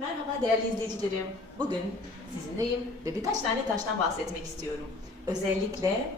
Merhaba değerli izleyicilerim. Bugün sizinleyim ve birkaç tane taştan bahsetmek istiyorum. Özellikle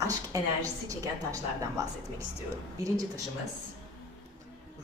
aşk enerjisi çeken taşlardan bahsetmek istiyorum. Birinci taşımız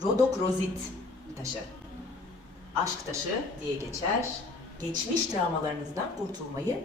Rodokrozit taşı. Aşk taşı diye geçer. Geçmiş travmalarınızdan kurtulmayı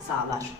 sağlar.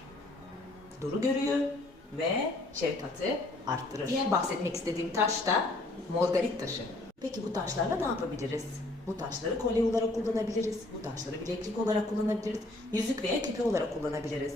Duru görüyor ve şefkati arttırır. Diğer bahsetmek istediğim taş da morgarit taşı. Peki bu taşlarla ne yapabiliriz? Bu taşları kolye olarak kullanabiliriz. Bu taşları bileklik olarak kullanabiliriz. Yüzük veya küpe olarak kullanabiliriz.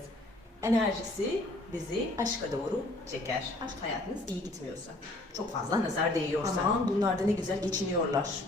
Enerjisi bizi aşka doğru çeker. Aşk hayatınız iyi gitmiyorsa. Çok fazla nazar değiyorsa. Aman bunlar da ne güzel geçiniyorlar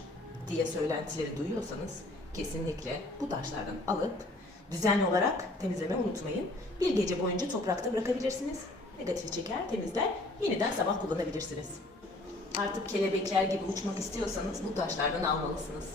diye söylentileri duyuyorsanız kesinlikle bu taşlardan alıp düzenli olarak temizleme unutmayın. Bir gece boyunca toprakta bırakabilirsiniz. Negatifi çeker, temizler. Yeniden sabah kullanabilirsiniz. Artık kelebekler gibi uçmak istiyorsanız bu taşlardan almalısınız.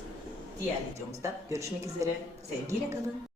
Diğer videomuzda görüşmek üzere. Sevgiyle kalın.